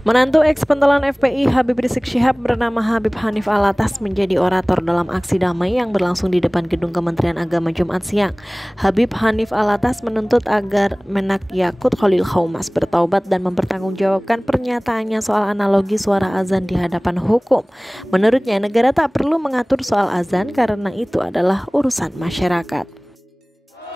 Menantu ex pentolan FPI Habib Rizik Syihab bernama Habib Hanif Alatas menjadi orator dalam aksi damai yang berlangsung di depan gedung Kementerian Agama Jumat siang. Habib Hanif Alatas menuntut agar Menak Yakut Khalil Khaumas bertaubat dan mempertanggungjawabkan pernyataannya soal analogi suara azan di hadapan hukum. Menurutnya negara tak perlu mengatur soal azan karena itu adalah urusan masyarakat.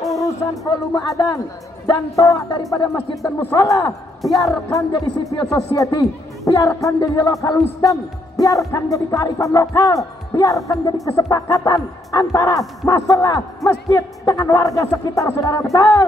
Urusan volume adan dan toa daripada masjid dan musola biarkan jadi civil society biarkan jadi lokal wisdom biarkan jadi kearifan lokal biarkan jadi kesepakatan antara masalah masjid dengan warga sekitar saudara betul?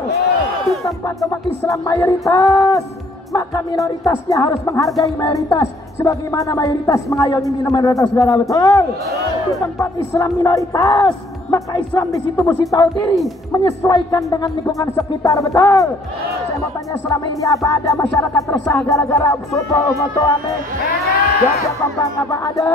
Di tempat umat Islam mayoritas maka minoritasnya harus menghargai mayoritas. Sebagaimana mayoritas mengayomi minoritas saudara betul di tempat Islam minoritas maka Islam di situ mesti tahu diri menyesuaikan dengan lingkungan sekitar betul? Saya mau tanya selama ini apa ada masyarakat resah gara-gara foto aneh jawab gampang apa ada?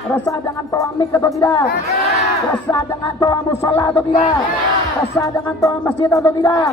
Resah dengan toa mik atau tidak? Resah dengan toa musola atau tidak? Resah dengan toa masjid atau tidak?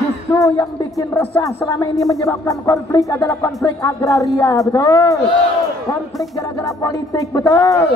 Justru yang bikin resah selama ini menyebabkan konflik adalah konflik agraria betul konflik gara-gara politik betul.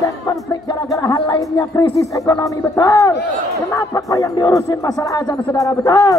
Dan konflik gara-gara hal lainnya krisis ekonomi betul. Kenapa kau yang diurusin masalah azan saudara betul?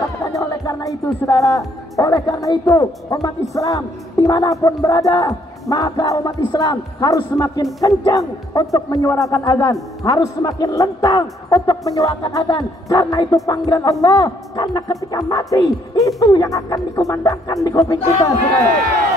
Katanya oleh karena itu saudara. Oleh karena itu umat Islam di mana pun berada maka umat Islam harus semakin kencang untuk menyuarakan azan. Harus semakin lentang untuk menyuarakan azan. Karena itu panggilan Allah. Karena ketika mati itu yang akan dikumandangkan di kuping kita saudara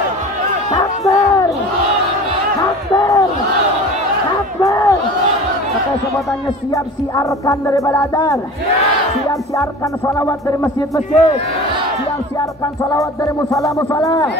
maka sebutannya siap siarkan daripada adar siap siarkan salawat dari masjid-masjid. Siap siarkan salawat dari musala-musala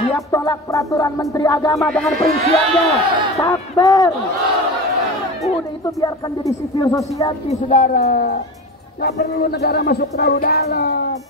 siap tolak peraturan menteri agama dengan perinciannya. Takbir. Udah itu biarkan jadi civil society saudara. Nggak perlu negara masuk terlalu dalam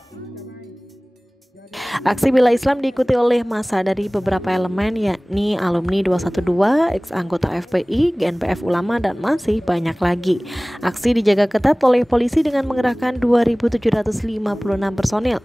Aksi Bila Islam diikuti oleh masa dari beberapa elemen yakni alumni 212, ex anggota FPI, GNPF Ulama dan masih banyak lagi. Aksi dijaga ketat oleh polisi dengan mengerahkan 2.756 personil.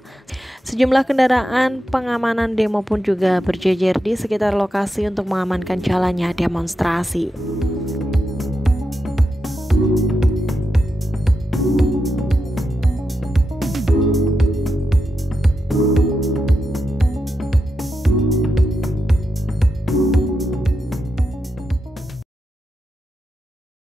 Sejumlah kendaraan pengamanan demo pun juga berjejer di sekitar lokasi untuk mengamankan jalannya demonstrasi.